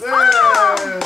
Yeah.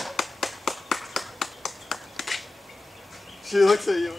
She looks at you.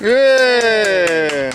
Yeah.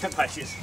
Good, Punches.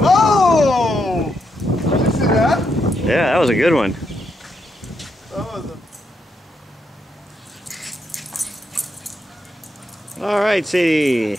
Oh! Did you see that? Yeah, that was a good one. That was a... All right, Sadie.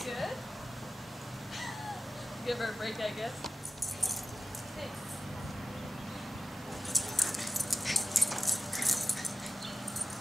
Good. Give her a break, I guess. Thanks.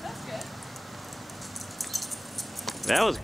That's good. That was. On,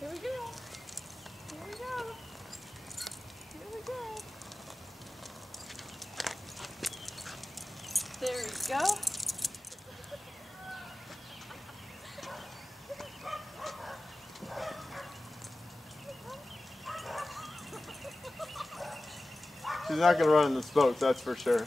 Here we go. Here we go. Here we go. There we go. She's not gonna run in the smoke, that's for sure.